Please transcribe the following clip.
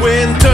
winter.